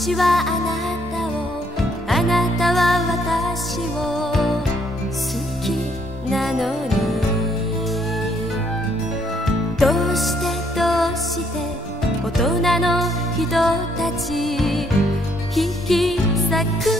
私はあなたをあなたは私を好きなのに。どうしてどうして大人の人たち引き裂く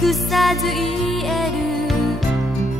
隠さず言える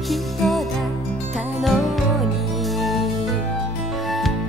人だったのに。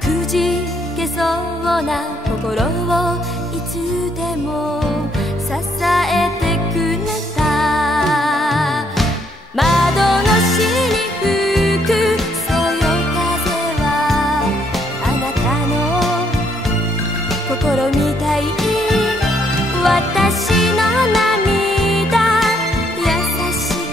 くじけそうな心をいつでも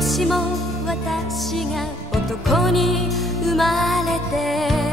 もしも私が男に生まれて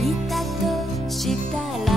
いたとしたら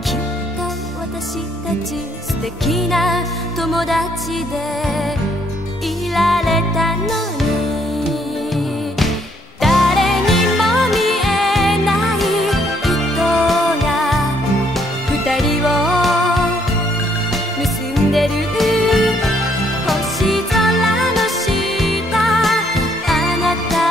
きっと私たち素敵な友達で